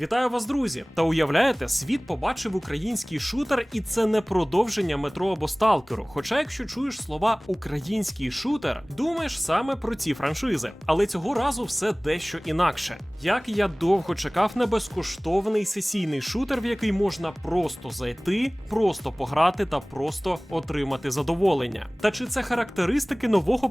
Вітаю вас, друзі! Та уявляєте, світ побачив український шутер, і це не продовження метро або сталкеру. Хоча, якщо чуєш слова український шутер, думаєш саме про ці франшизи. Але цього разу все дещо інакше. Як я довго чекав на безкоштовний сесійний шутер, в який можна просто зайти, просто пограти та просто отримати задоволення. Та чи це характеристики нового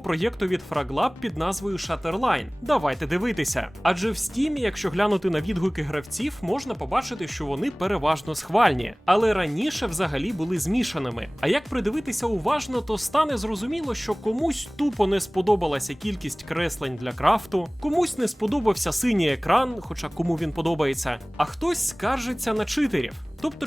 проєкту від Fraglab під назвою Shutterline? Давайте дивитися. Адже в Steam, якщо глянути на відгуки гравців, можна побачити, що вони переважно схвальні, але раніше взагалі були змішаними. А як придивитися уважно, то стане зрозуміло, що комусь тупо не сподобалася кількість креслень для крафту, комусь не сподобався синій екран, хоча кому він подобається, а хтось скаржиться на читерів. Тобто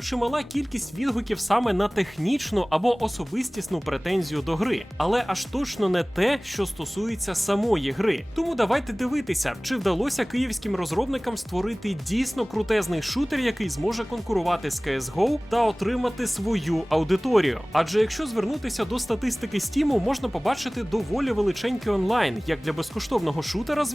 чимала кількість відгуків саме на технічну або особистісну претензію до гри, але аж точно не те, що стосується самої гри. Тому давайте дивитися, чи вдалося київським розробникам створити дійсно крутезний шутер, який зможе конкурувати з CSGO та отримати свою аудиторію. Адже якщо звернутися до статистики Steam, можна побачити доволі величенький онлайн, як для безкоштовного шутера з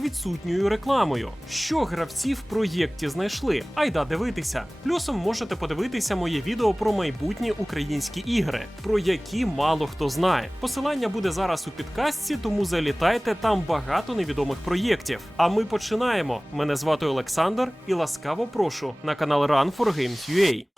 відсутньою рекламою. Що гравці в проєкті знайшли? Айда дивитися. Плюсом можете подивитися моє відео про майбутні українські ігри, про які мало хто знає. Посилання буде зараз у підкастці, тому залітайте там багато невідомих проєктів. А ми починаємо. Мене звати Олександр і ласкаво прошу на канал Run for Games UA.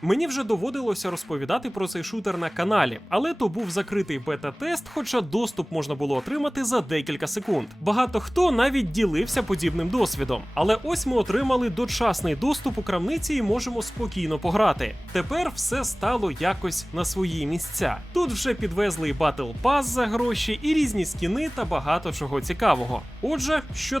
Мені вже доводилося розповідати про цей шутер на каналі, але то був закритий бета-тест, хоча доступ можна було отримати за декілька секунд. Багато хто навіть ділився подібним досвідом. Але ось ми отримали дочасний доступ у крамниці і можемо спокійно пограти. Тепер все стало якось на свої місця. Тут вже підвезли і Battle Pass за гроші, і різні скіни та багато чого цікавого. Отже, що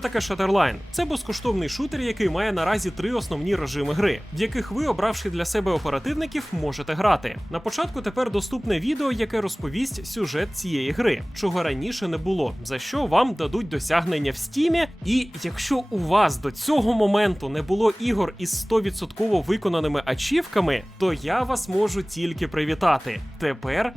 таке Shutterline? Це безкоштовний шутер, який має наразі три основні режими гри, в яких ви, обравши для себе оперативників, можете грати. На початку тепер доступне відео, яке розповість сюжет цієї гри, чого раніше не було, за що вам дадуть досягнення в стімі. І якщо у вас до цього моменту не було ігор із 100% виконаними ачівками, то я вас можу тільки привітати. Тепер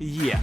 є.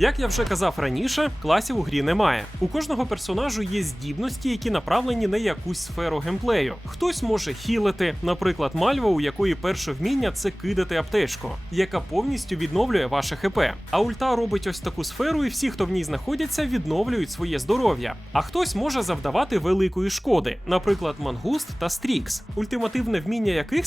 Як я вже казав раніше, класів у грі немає. У кожного персонажу є здібності, які направлені на якусь сферу геймплею. Хтось може хілити, наприклад, Мальва, у якої перше вміння це кидати аптечку, яка повністю відновлює ваше ХП. А ульта робить ось таку сферу, і всі, хто в ній знаходяться, відновлюють своє здоров'я. А хтось може завдавати великої шкоди, наприклад, Мангуст та Стрікс, ультимативне вміння яких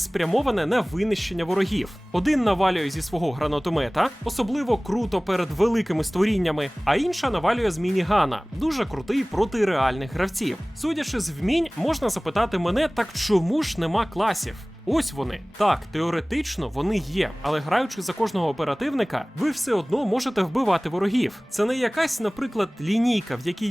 спрямоване на винищення ворогів. Один навалює зі свого гранатомета, особливо круто перед великими створіннями, а інша навалює з мінігана, дуже крутий проти реальних гравців. Судячи з вмінь, можна запитати мене, так чому ж нема класів? Ось вони. Так, теоретично вони є, але граючи за кожного оперативника, ви все одно можете вбивати ворогів. Це не якась, наприклад, лінійка, в якій,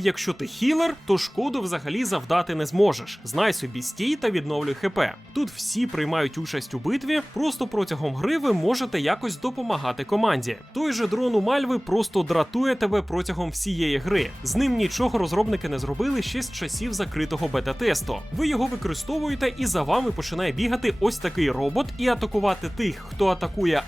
якщо ти хілер, то шкоду взагалі завдати не зможеш. Знай собі стій та відновлюй ХП. Тут всі приймають участь у битві, просто протягом гри ви можете якось допомагати команді. Той же дрон у Мальви просто дратує тебе протягом всієї гри. З ним нічого розробники не зробили ще з часів закритого бета-тесту. Ви його використовуєте і за вами починає бігати ось такий робот і атакувати тих, хто атакує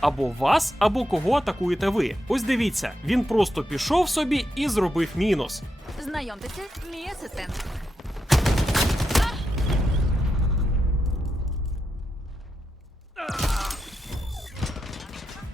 або вас, або кого атакуєте ви. Ось дивіться, він просто пішов собі і зробив мінус. Знайомтеся, мій асистент.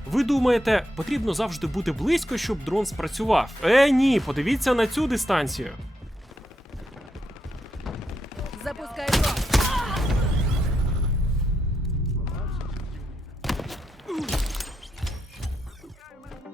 Ви думаєте, потрібно завжди бути близько, щоб дрон спрацював? Е, ні, подивіться на цю дистанцію. Запускай дрон.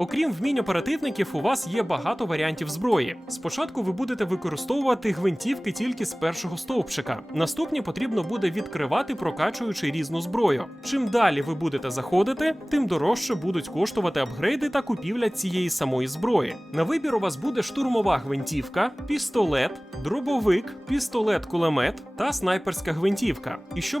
Окрім вмінь оперативників, у вас є багато варіантів зброї. Спочатку ви будете використовувати гвинтівки тільки з першого стовпчика. Наступні потрібно буде відкривати, прокачуючи різну зброю. Чим далі ви будете заходити, тим дорожче будуть коштувати апгрейди та купівля цієї самої зброї. На вибір у вас буде штурмова гвинтівка, пістолет, дробовик, пістолет-кулемет та снайперська гвинтівка. І що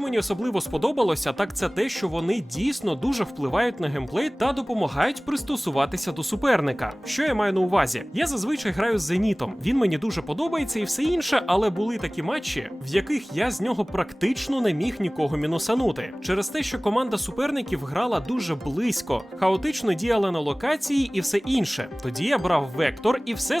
мені особливо сподобалося, так це те, що вони дійсно дуже впливають на геймплей та допомагають пристосувати адаптуватися до суперника. Що я маю на увазі? Я зазвичай граю з Зенітом. Він мені дуже подобається і все інше, але були такі матчі, в яких я з нього практично не міг нікого мінусанути. Через те, що команда суперників грала дуже близько, хаотично діяла на локації і все інше. Тоді я брав вектор і все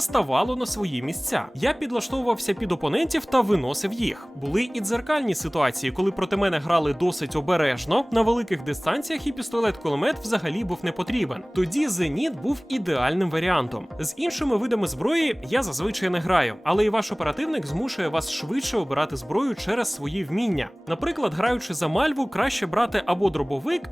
ставало на свої місця. Я підлаштовувався під опонентів та виносив їх. Були і дзеркальні ситуації, коли проти мене грали досить обережно на великих дистанціях, і пістолет-кулемет взагалі був не потрібен. Тоді зеніт був ідеальним варіантом. З іншими видами зброї я зазвичай не граю, але і ваш оперативник змушує вас швидше обирати зброю через свої вміння. Наприклад, граючи за мальву, краще брати або дробовик,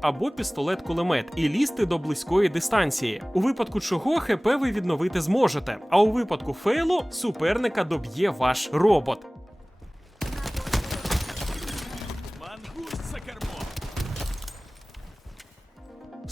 або пістолет-кулемет і лізти до близької дистанції. У випадку чого ХП ви відновити зможете, а у випадку фейлу суперника доб'є ваш робот.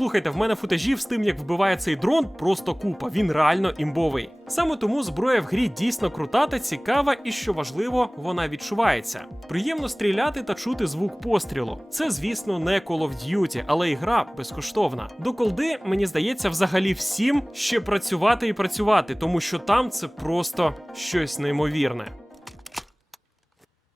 Слухайте, в мене футажів з тим, як вбиває цей дрон, просто купа. Він реально імбовий. Саме тому зброя в грі дійсно крута та цікава, і що важливо, вона відчувається. Приємно стріляти та чути звук пострілу. Це, звісно, не Call of Duty, але і гра безкоштовна. До колди, мені здається, взагалі всім ще працювати і працювати, тому що там це просто щось неймовірне.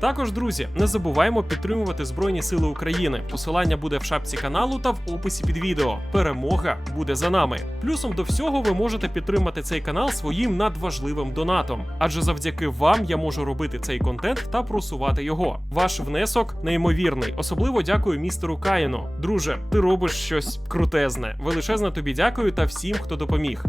Також, друзі, не забуваємо підтримувати Збройні Сили України. Посилання буде в шапці каналу та в описі під відео. Перемога буде за нами. Плюсом до всього ви можете підтримати цей канал своїм надважливим донатом, адже завдяки вам я можу робити цей контент та просувати його. Ваш внесок неймовірний. Особливо дякую містеру Каїну. Друже, ти робиш щось крутезне. Величезне тобі дякую та всім, хто допоміг.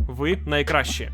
Ви найкращі.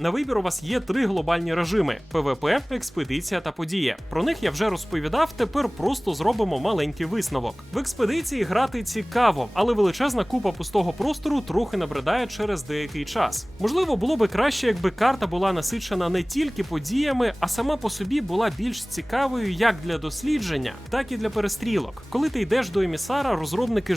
На вибір у вас є три глобальні режими: ПВП, експедиція та подія. Про них я вже розповідав. Тепер просто зробимо маленький висновок. В експедиції грати цікаво, але величезна купа пустого простору трохи набридає через деякий час. Можливо, було би краще, якби карта була насичена не тільки подіями, а сама по собі була більш цікавою як для дослідження, так і для перестрілок. Коли ти йдеш до емісара, розробники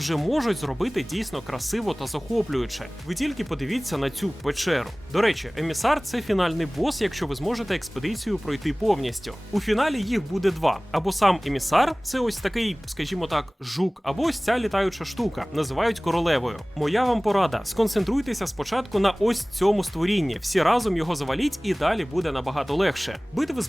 же можуть зробити дійсно красиво та захоплююче. Ви тільки подивіться на цю печеру. До речі, емісар це фінальний бос, якщо ви зможете експедицію пройти повністю. У фіналі їх буде два: або сам емісар, це ось такий, скажімо так, жук, або ось ця літаюча штука, називають королевою. Моя вам порада: сконцентруйтеся спочатку на ось цьому створінні. Всі разом його заваліть, і далі буде набагато легше. Битви з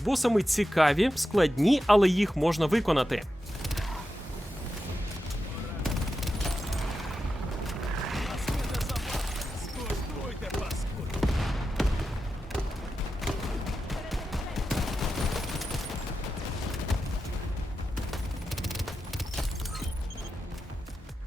босами цікаві, складні, але їх можна виконати.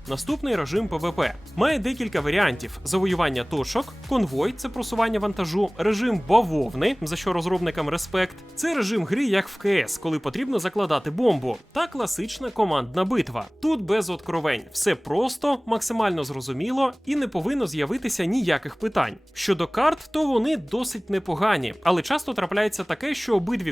Наступний режим ПВП має декілька варіантів: завоювання точок, конвой це просування вантажу, режим бавовни, за що розробникам респект. Це режим гри, як в КС, коли потрібно закладати бомбу, та класична командна битва. Тут без откровень, все просто, максимально зрозуміло і не повинно з'явитися ніяких питань. Щодо карт, то вони досить непогані, але часто трапляється таке, що обидві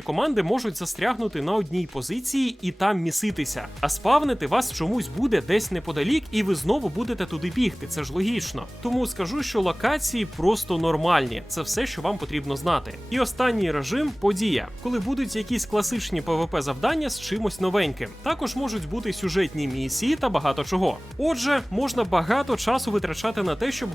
команди можуть застрягнути на одній позиції і там міситися, а спавнити вас чомусь буде десь неподалік, і ви знову будете туди бігти. Це ж логічно. Тому скажу, що локації просто нормальні. Це все, що вам потрібно знати. І останній режим подія, коли будуть якісь класичні PvP завдання з чимось новеньким. Також можуть бути сюжетні місії та багато чого. Отже, можна багато часу витрачати на те, щоб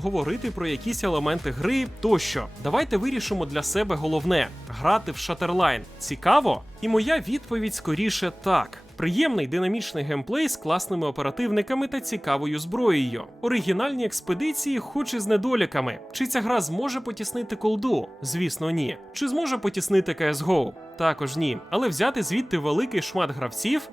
говорити про якісь елементи гри тощо. Давайте вирішимо для себе головне грати в Shutterline. Цікаво? І моя відповідь скоріше так. Приємний динамічний геймплей з класними оперативниками та цікавою зброєю. Оригінальні експедиції, хоч і з недоліками. Чи ця гра зможе потіснити колду? Звісно, ні. Чи зможе потіснити CSGO? Також ні. Але взяти звідти великий шмат гравців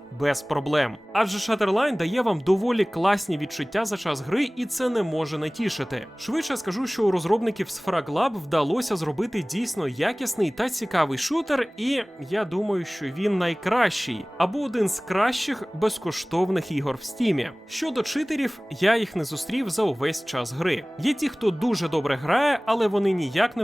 без проблем. Адже Shutterline дає вам доволі класні відчуття за час гри, і це не може не тішити. Швидше скажу, що у розробників з Frag Lab вдалося зробити дійсно якісний та цікавий шутер, і я думаю, що він найкращий або один з кращих безкоштовних ігор в стімі. Щодо читерів, я їх не зустрів за увесь час гри. Є ті, хто дуже добре грає, але вони ніяк не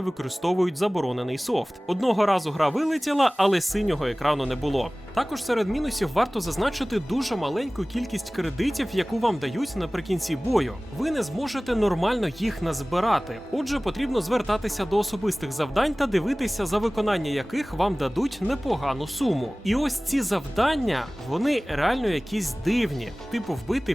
використовують заборонений софт. Одного разу гра вилетіла, але синього екрану не було. Також серед мінусів варто зазначити дуже маленьку кількість кредитів, яку вам дають наприкінці бою. Ви не зможете нормально їх назбирати. Отже, потрібно звертатися до особистих завдань та дивитися, за виконання яких вам дадуть непогану суму. І ось ці завдання, вони реально якісь дивні, типу вбити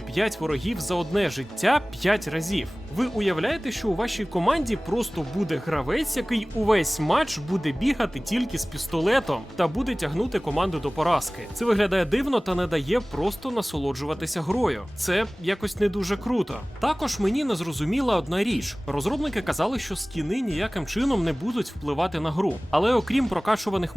5 ворогів за одне життя 5 разів. Ви уявляєте, що у вашій команді просто буде гравець, який увесь матч буде бігати тільки з пістолетом та буде тягнути команду до поразки. Це виглядає дивно та не дає просто насолоджуватися грою. Це якось не дуже круто. Також мені не зрозуміла одна річ: розробники казали, що скіни ніяким чином не будуть впливати на гру. Але окрім прокачуваних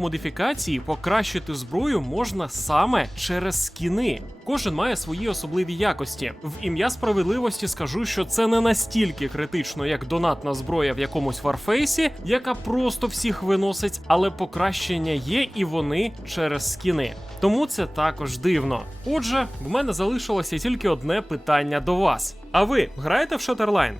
модифікацій, покращити зброю можна саме через скіни. Кожен має свої особливі якості. В ім'я справедливості скажу, що це не настільки критично, як донатна зброя в якомусь варфейсі, яка просто всіх виносить, але покращення є і вони через скіни. Тому це також дивно. Отже, в мене залишилося тільки одне питання до вас. А ви граєте в Shutterline?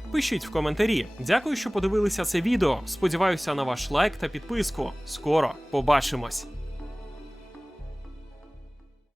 Пишіть в коментарі. Дякую, що подивилися це відео. Сподіваюся на ваш лайк та підписку. Скоро побачимось.